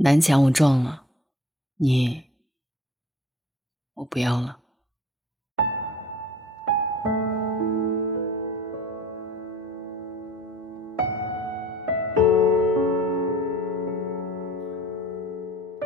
南墙我撞了，你，我不要了。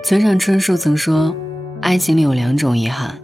村上春树曾说，爱情里有两种遗憾，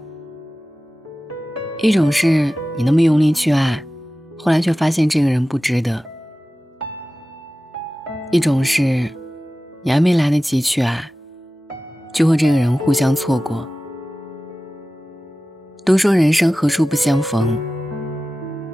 一种是你那么用力去爱，后来却发现这个人不值得；一种是。你还没来得及去爱，就和这个人互相错过。都说人生何处不相逢，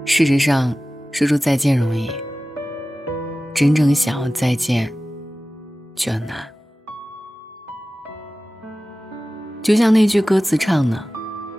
事实上，说出再见容易，真正想要再见，却很难。就像那句歌词唱的：“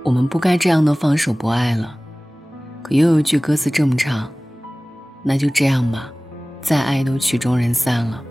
我们不该这样的放手不爱了。”可又有一句歌词这么唱：“那就这样吧，再爱都曲终人散了。”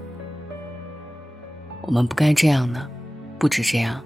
我们不该这样的，不止这样，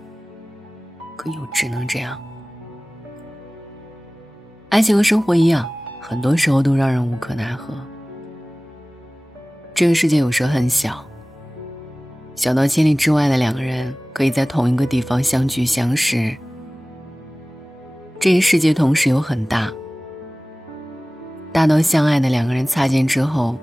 可又只能这样。爱情和生活一样，很多时候都让人无可奈何。这个世界有时候很小，小到千里之外的两个人可以在同一个地方相聚相识。这个世界同时又很大，大到相爱的两个人擦肩之后，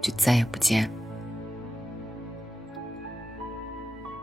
就再也不见。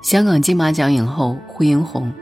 香港金马奖影后惠英红，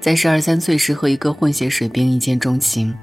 在十二三岁时和一个混血水兵一见钟情，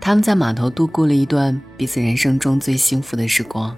他们在码头度过了一段彼此人生中最幸福的时光。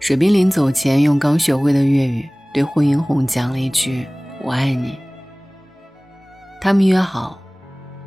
水兵临走前用刚学会的粤语对惠英红讲了一句“我爱你”。他们约好，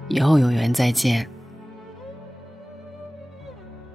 以后有缘再见。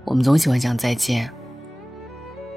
我们总喜欢讲再见，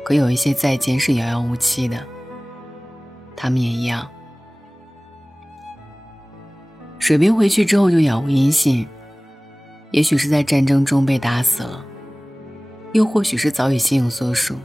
可有一些再见是遥遥无期的。他们也一样。水兵回去之后就杳无音信，也许是在战争中被打死了，又或许是早已心有所属，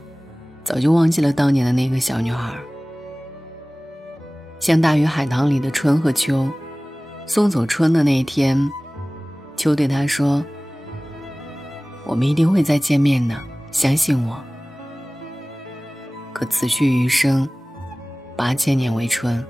早就忘记了当年的那个小女孩。像《大鱼海棠》里的春和秋，送走春的那一天，秋对他说：“我们一定会再见面的，相信我。”可此去余生。八千年为春，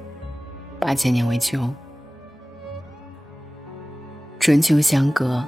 八千年为秋。春秋相隔，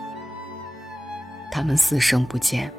他们死生不见。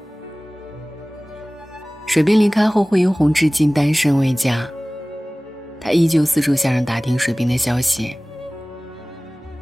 水兵离开后，惠英红至今单身未嫁，她依旧四处向人打听水兵的消息。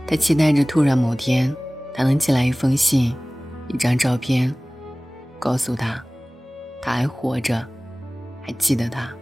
她期待着突然某天，他能寄来一封信，一张照片，告诉他，他还活着，还记得他。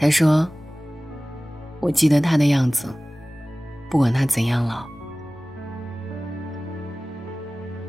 他说：“我记得他的样子，不管他怎样老。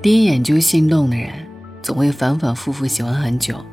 第一眼就心动的人，总会反反复复喜欢很久。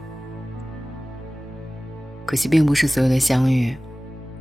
可惜，并不是所有的相遇，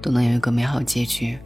都能有一个美好结局。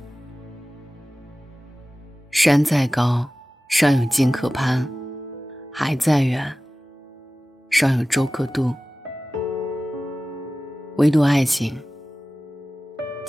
山再高，尚有尽可攀；海再远，尚有舟可渡。唯独爱情。”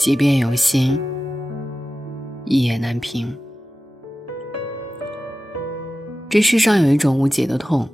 即便有心，一言难平。这世上有一种无解的痛，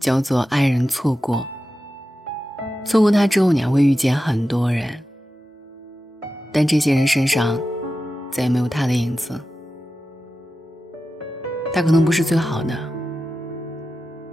叫做爱人错过。错过他之后，你还会遇见很多人，但这些人身上再也没有他的影子。他可能不是最好的，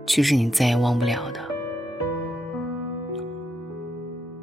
却是你再也忘不了的。《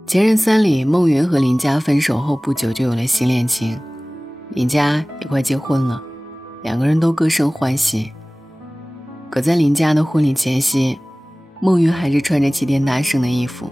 前任三》里，孟云和林佳分手后不久就有了新恋情，林佳也快结婚了，两个人都各生欢喜。可在林佳的婚礼前夕，孟云还是穿着齐天大圣的衣服，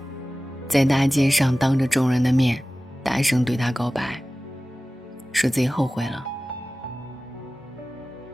在大街上当着众人的面，大声对他告白，说自己后悔了。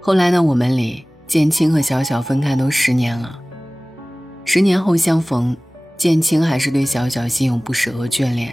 后来呢？我们里建青和小小分开都十年了，十年后相逢。建青还是对小小心有不舍和眷恋。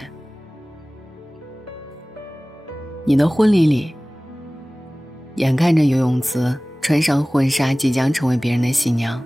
你的婚礼里，眼看着游泳池穿上婚纱，即将成为别人的新娘。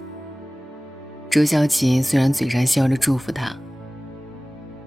周小琪虽然嘴上笑着祝福他，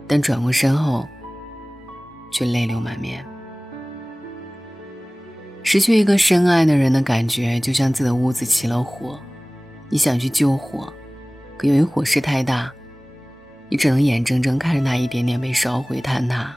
但转过身后，却泪流满面。失去一个深爱的人的感觉，就像自己的屋子起了火，你想去救火，可由于火势太大。你只能眼睁睁看着它一点点被烧毁坍塌，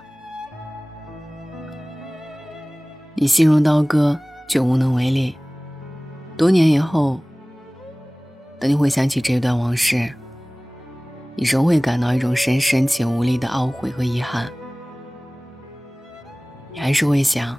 你心如刀割，却无能为力。多年以后，等你回想起这段往事，你仍会感到一种深深且无力的懊悔和遗憾。你还是会想，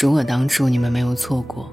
如果当初你们没有错过，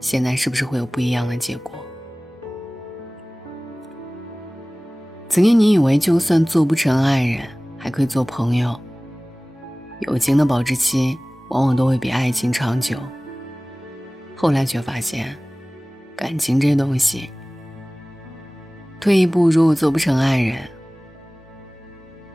现在是不是会有不一样的结果？曾经你以为，就算做不成爱人，还可以做朋友。友情的保质期往往都会比爱情长久。后来却发现，感情这东西，退一步如果做不成爱人，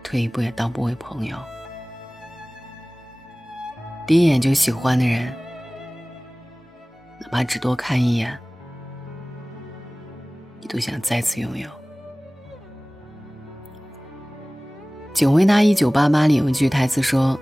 退一步也当不为朋友。第一眼就喜欢的人，哪怕只多看一眼，你都想再次拥有。九维达一九八八里有一句台词说。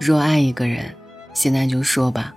若爱一个人，现在就说吧。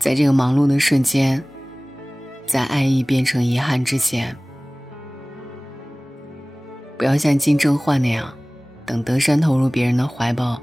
在这个忙碌的瞬间，在爱意变成遗憾之前，不要像金正焕那样，等德山投入别人的怀抱，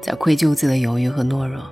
再愧疚自己的犹豫和懦弱。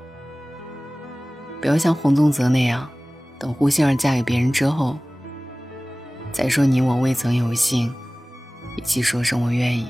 不要像洪宗泽那样，等胡杏儿嫁给别人之后，再说你我未曾有幸，一起说声我愿意。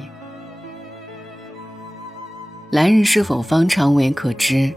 来日是否方长未可知，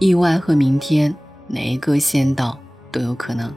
意外和明天哪一个先到都有可能。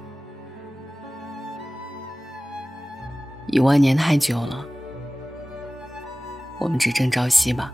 一万年太久了，我们只争朝夕吧。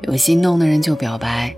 有心动的人就表白，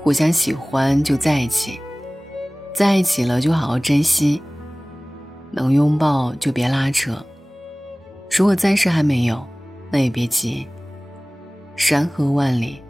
互相喜欢就在一起，在一起了就好好珍惜，能拥抱就别拉扯。如果暂时还没有，那也别急。山河万里，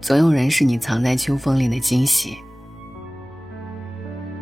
总有人是你藏在秋风里的惊喜；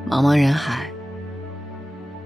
茫茫人海，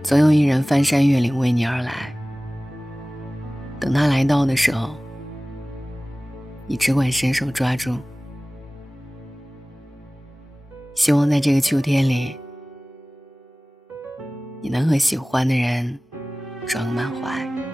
总有一人翻山越岭为你而来。等他来到的时候，你只管伸手抓住。希望在这个秋天里，你能和喜欢的人装满怀。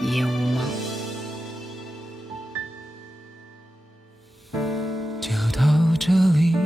一夜无梦。就到这里，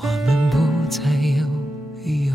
我们不再有理由。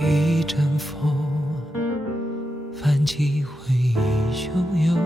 一阵风，泛起回忆汹涌。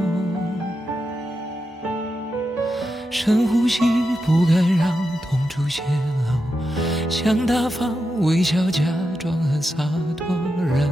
深呼吸，不敢让痛处泄露。想大方微笑，假装很洒脱，忍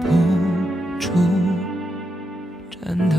不。住战斗，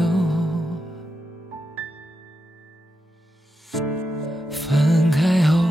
分开后，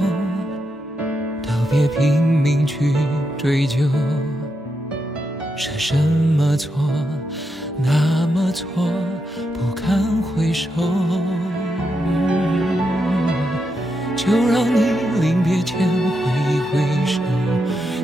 都别拼命去追究，是什么错，那么错，不堪回首。就让你临别前挥一挥手，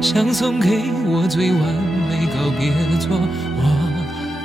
想送给我最完美告别作。我。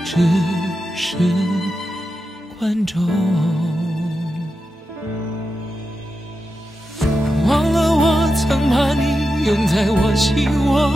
只是观众，忘了我曾把你拥在我心窝，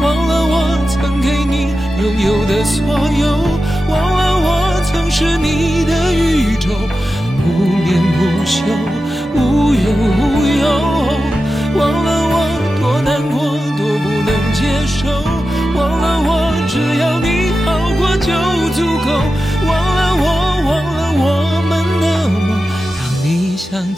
忘了我曾给你拥有的所有，忘了我曾是你的宇宙，不眠不休，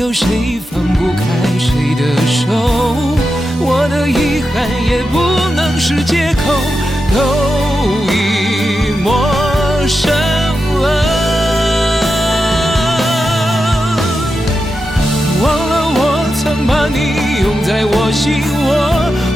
有谁放不开谁的手，我的遗憾也不能是借口，都已陌生了。忘了我曾把你拥在我心窝，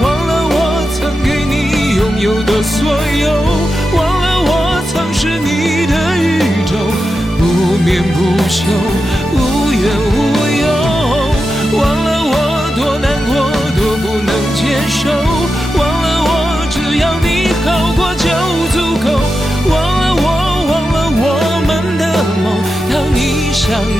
忘了我曾给你拥有的。所有，忘了我曾是你的宇宙，不眠不休，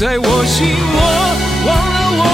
在我心窝，忘了我